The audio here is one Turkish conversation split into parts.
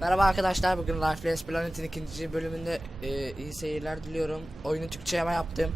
Merhaba arkadaşlar bugün Lifeless Planet'in ikinci bölümünde e, iyi seyirler diliyorum. Oyunu Türkçe'ye yaptım.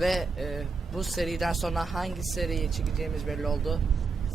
Ve e, bu seriden sonra hangi seriyi çekeceğimiz belli oldu.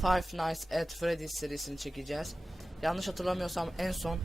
Five Nights at Freddy's serisini çekeceğiz. Yanlış hatırlamıyorsam en son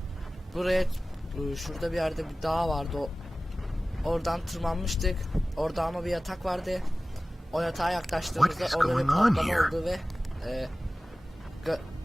buraya e, şurada bir yerde bir dağ vardı. O, oradan tırmanmıştık. Orada ama bir yatak vardı. O yatağa yaklaştığımızda orada bir patlama oldu ve e,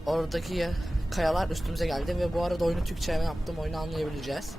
oradaki ya- kayalar üstümüze geldi ve bu arada oyunu Türkçe yaptım oyunu anlayabileceğiz.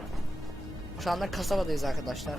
Şu anda kasabadayız arkadaşlar.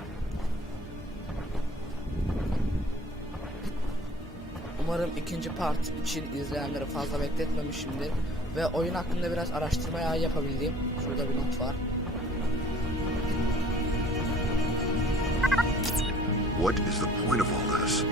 Umarım ikinci part için izleyenleri fazla bekletmemişimdir ve oyun hakkında biraz araştırma ya- yapabildiğim. Şurada bir not var. What is the point of all this?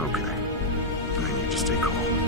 Okay. Then you just stay calm.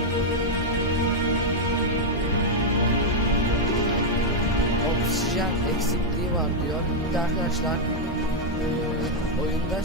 Oksijen eksikliği var diyor. Bir de arkadaşlar eee, oyunda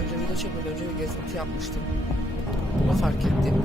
önce video çekmeden önce bir gezinti yapmıştım. Bunu fark ettim.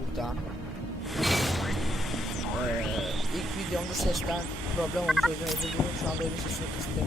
Burada. Eee ilk videomda sesten problem olmuş. O yüzden özür diliyorum. Şu anda oyunun sesini kıstım.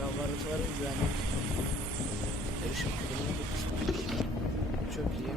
Laboratuvarın güvenlik. Erişim kurulunu kıstım. Çok iyi.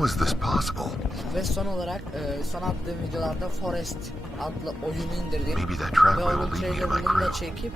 How is this possible? Ve son olarak e, son attığım videolarda Forest adlı oyunu indirdim. Maybe that Ve onun will lead me to my trailerını da crew. çekip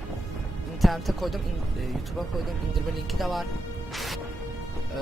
internete koydum, in- e, YouTube'a koydum, indirme linki de var. E,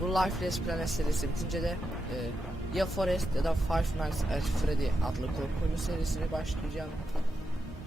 bu Lifeless Planet serisi bitince de e, ya Forest ya da Five Nights at Freddy adlı korku oyunu serisine başlayacağım.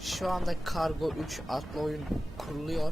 Şu anda Cargo 3 adlı oyun kuruluyor.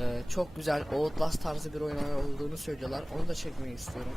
E, çok güzel Outlast tarzı bir oyun olduğunu söylüyorlar. Onu da çekmeyi istiyorum.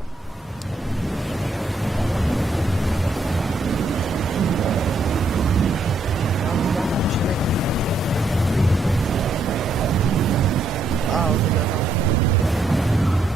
Aa, orada bir adam.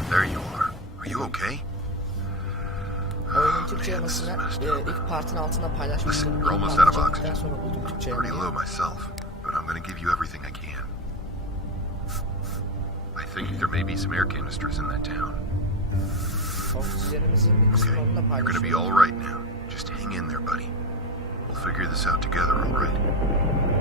There you are. Are you okay? Oyunun Türkçe yamasını e, ilk partın altına paylaşmıştım. Listen, İlk partı out of çektikten oxygen. sonra buldum Türkçe Pretty yamayı. low myself, but I'm gonna give you everything I can. Think there may be some air canisters in that town. Bir Okay, you're gonna be all right now. Just hang in there, buddy. We'll figure this out together, all right?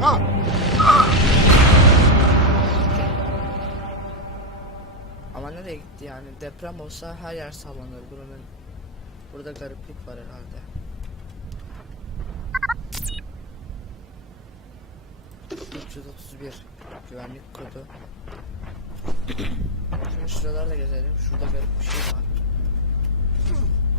Whoa! Ama nereye gitti yani? Deprem olsa her yer sallanır buranın. Burada gariplik var herhalde. ...331 güvenlik kodu. Şimdi şuralarda gezelim. Şurada garip bir şey var.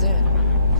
De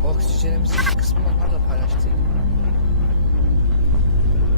oksijenimizin bir kısmını onlarla paylaştık.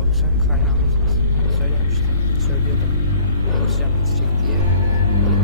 Oksijen kaynağımız söylemiştim. Söylüyordum. Oksijen bitecek diye.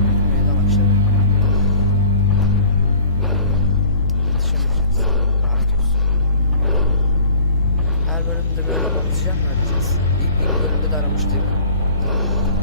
Bitmeye de başladı. Yetişemeyeceğiz. Lanet olsun. Her bölümde böyle oksijen mi arayacağız? İlk, ilk bölümde de aramıştık.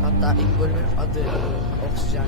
Hatta ilk bölümün adı oksijen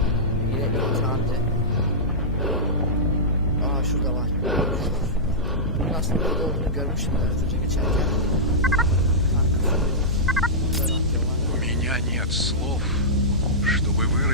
ile imtihandı. Aa şurada var. Bunun aslında burada olduğunu görmüştüm önce geçerken.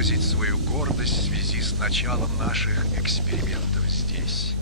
Выразить свою гордость в связи с началом наших экспериментов здесь,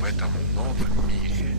в этом новом мире.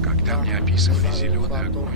Когда мне описывали зеленый огонь,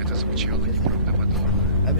это звучало неправдоподобно. E.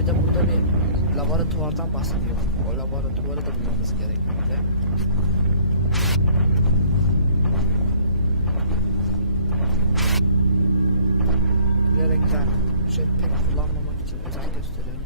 Bilerekten jetpack kullanmamak için özen gösteriyorum.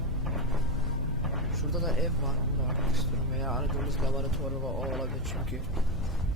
Şurada da ev var onu da aramak istiyorum veya aradığımız laboratuvarı o o olabilir çünkü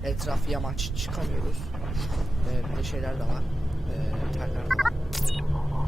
etraf yamaç çıkamıyoruz. Ee, bir de şeyler de var. Ee, teller de var.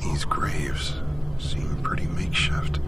These graves seem pretty makeshift.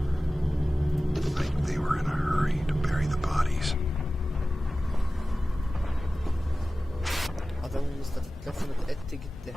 Like they were in a hurry to bury the bodies. Adamımız da lafını etti gitti.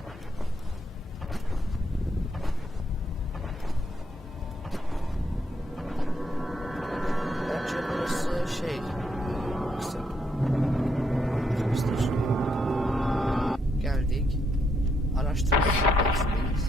Araştırma merkezindeyiz.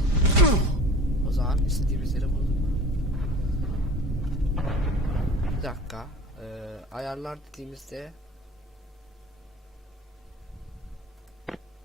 O zaman istediğimiz yere bulduk. Bir dakika. Ee, ayarlar dediğimizde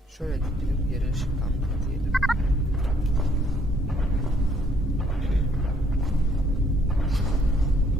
şöyle diyelim yere ışıklandırma diyelim.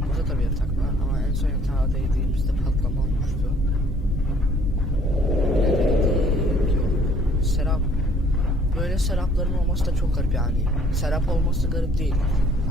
Burada da bir yatak var ama en son yatağa değdiğimizde patlama olmuştu. Nereydik? Yok. Böyle serapların olması da çok garip yani. Serap olması garip değil.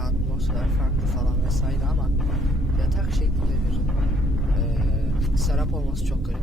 Atmosfer farklı falan vesaire ama yatak şeklinde bir eee serap olması çok garip.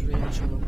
Şurayı açalım.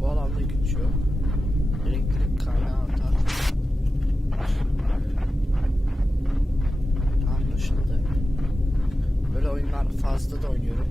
Bu alanda güç yok. Fazla da oynuyorum.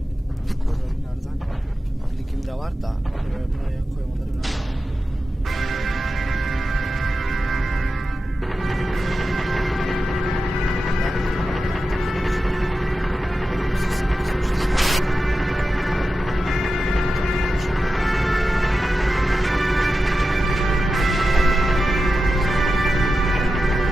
Oyunlardan bilgim de var da buraya, buraya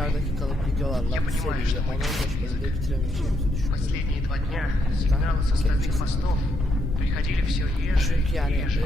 ikişer dakikalık videolarla bu seriyi 10-15 bölümde bitiremeyeceğimizi düşünüyorum. Приходили все реже и реже.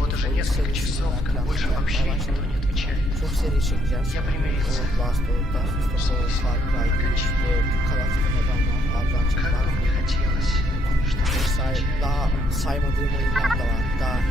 Вот уже несколько часов, как больше вообще никто не отвечает. Я примирился. Как бы мне хотелось, чтобы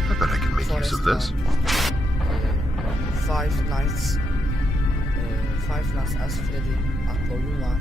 I bet I can make use of this. Five nights Five Nights at Freddy adlı oyun var.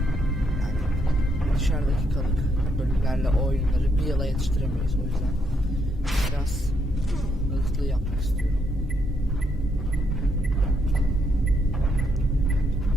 Yani dışarıdaki kalık bölümlerle o oyunları bir yıla yetiştiremeyiz o yüzden biraz hızlı yapmak istiyorum.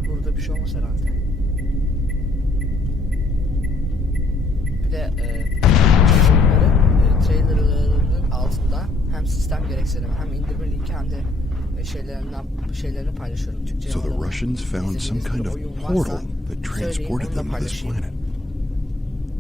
Burada bir şey olmaz herhalde. Bir de e, e, trailerlarının altında hem sistem gereksinimi hem indirme linki hem de şeylerinden şeylerini paylaşıyorum. Türkçe So the. Russians found some kind of portal that transported them to this planet.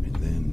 And then,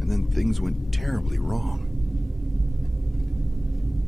and then things went terribly wrong.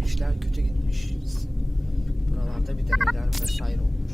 İşler kötü gitmiş. Buralarda bir vesaire olmuş.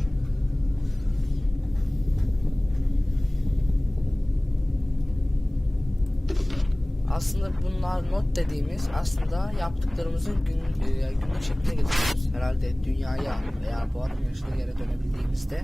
Aslında bunlar not dediğimiz aslında yaptıklarımızın gün, e, günlük şekline getiriyoruz. Herhalde dünyaya veya bu adam yaşadığı yere dönebildiğimizde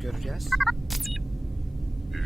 göreceğiz.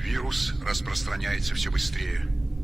Вирус распространяется все быстрее.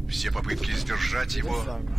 Все попытки сдержать его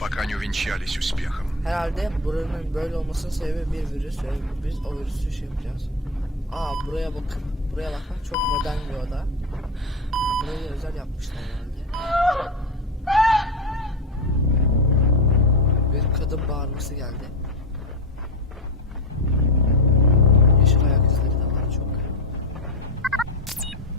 пока не увенчались успехом. Herhalde buranın böyle olmasının sebebi bir virüs ve biz o virüsü şey yapacağız. Aa buraya bakın. Buraya bakmak çok modern bir oda. Burayı özel yapmışlar herhalde. Bir kadın bağırması geldi. Yeşil ayak izleri de var çok.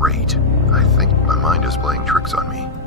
Great. I think my mind is playing tricks on me.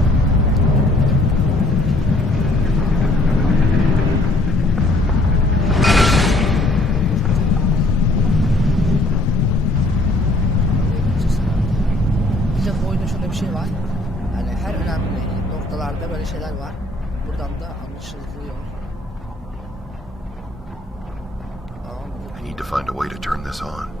Need to find a way to turn this on.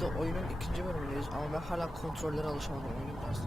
Hatta oyunun ikinci bölümündeyiz ama ben hala kontrollere alışamadım oyunun dersi.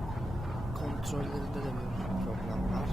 Kontrollerinde de bir problem var.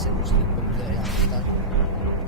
Olduğundan bahsetmiştik bölümde yani kadar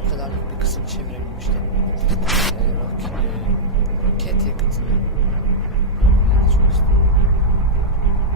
o kadarlık bir kısım çevirebilmiştik. Ee, rock, e, roket yakıtını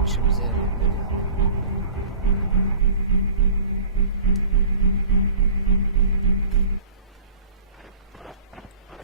çok yani.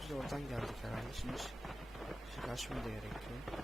Biz de oradan geldik herhalde şimdi. Işık açmaya da gerek yok.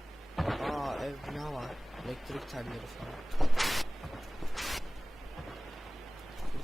Aa ev bina var. Elektrik telleri falan.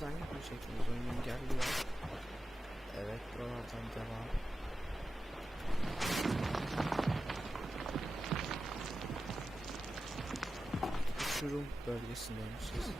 Buradan gitmeyecek miyiz? Oyun engelliyor. Evet buralardan devam. Uçurum bölgesindeymişiz.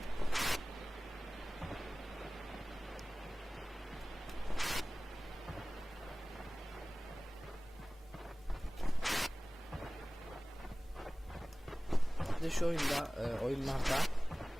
Bir de şu oyunda, e, oyunlarda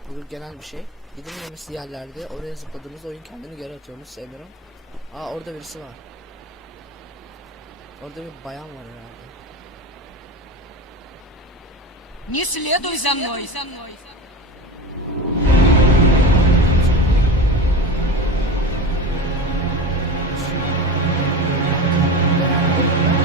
bu genel bir şey Gidilmemesi yerlerde oraya zıpladığımız oyun kendini geri atıyormuş sevmiyorum. Aa orada birisi var. Orada bir bayan var herhalde. Не следуй за мной.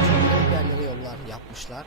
Çok garip yerlere yollar yapmışlar.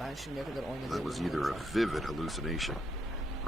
Ben şimdiye kadar oynadığım That was either a oyunlarda- vivid hallucination,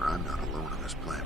I'm not alone on this planet.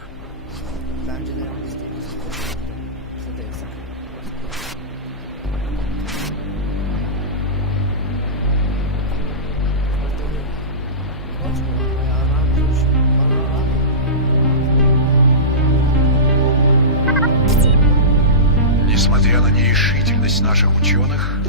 Несмотря на нерешительность наших ученых,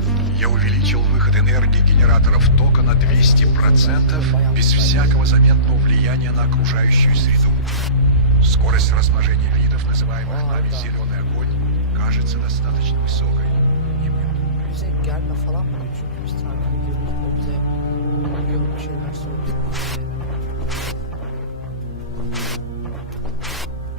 генераторов тока на 200% без всякого заметного влияния на окружающую среду. Скорость размножения видов, называемых нами зеленый огонь, кажется достаточно высокой. Bize falan mı diyor? Çünkü biz takip ediyoruz. O bize yok bir şeyler söylüyor.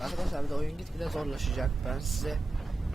Arkadaşlar bir de oyun gitgide zorlaşacak. Ben size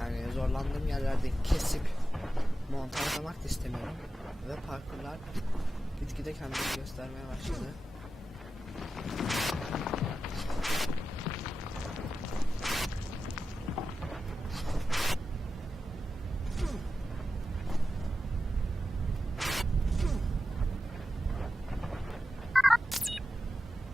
yani zorlandığım yerlerde kesip montajlamak da istemiyorum. Ve parkurlar gitgide kendini göstermeye başladı.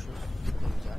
Bulmuşuz. Güzel.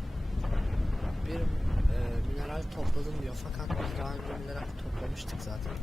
Bir e, mineral topladım diyor fakat biz daha önce mineral toplamıştık zaten.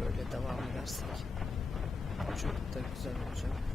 Böyle devam edersek çok da güzel olacak.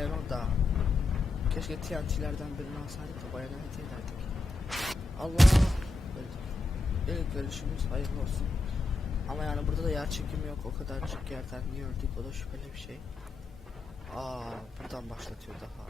Bayan orada. Keşke TNT'lerden birini alsaydık da bayana hediye ederdik. Allah! İlk ölüşümüz hayırlı olsun. Ama yani burada da yer çekimi yok. O kadarcık yerden niye öldük? O da şüpheli bir şey. Aa buradan başlatıyor daha.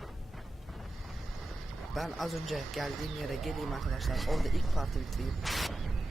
Ben az önce geldiğim yere geleyim arkadaşlar. Orada ilk partı bitireyim.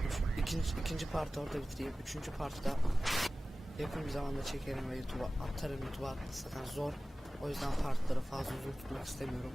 Üç, ikinci, ikinci partı orada bitireyim. Üçüncü partı da yakın bir zamanda çekerim ve YouTube'a atarım. YouTube'a zaten zor. O yüzden partları fazla uzun tutmak istemiyorum.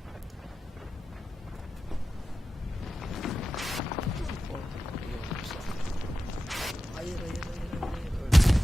Hayır hayır hayır hayır hayır.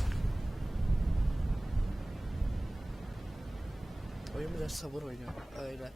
Oyun biraz sabır oynuyor. Öyle.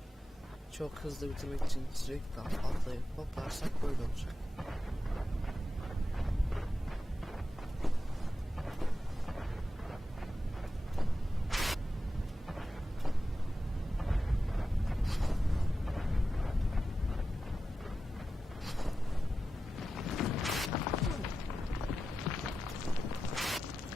Çok hızlı bitirmek için sürekli atlayıp hoplarsak böyle olacak.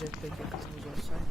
Jetpack yakıtımız olsaydı.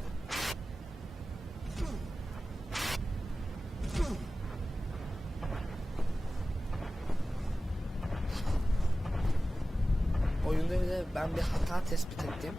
Oyunda bir ben bir hata tespit ettim.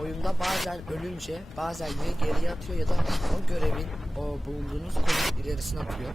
Oyunda bazen ölünce bazen ya geriye atıyor ya da o görevin o bulunduğunuz konunun ilerisine atıyor.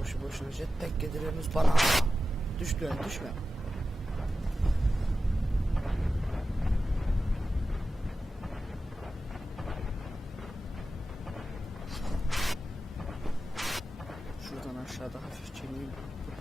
Boşu boşuna jetpack gediriyorsunuz bana. Düşme düşme.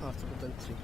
Bu partı burada bitireyim.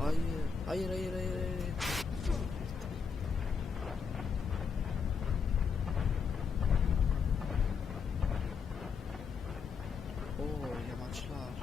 Hayır, hayır, hayır, hayır, hayır. Oo, yamaçlar.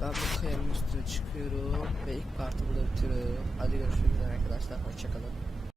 Ben bu kayanın üstüne çıkıyorum ve ilk partı burada bitiriyorum. Hadi görüşmek üzere arkadaşlar, hoşçakalın.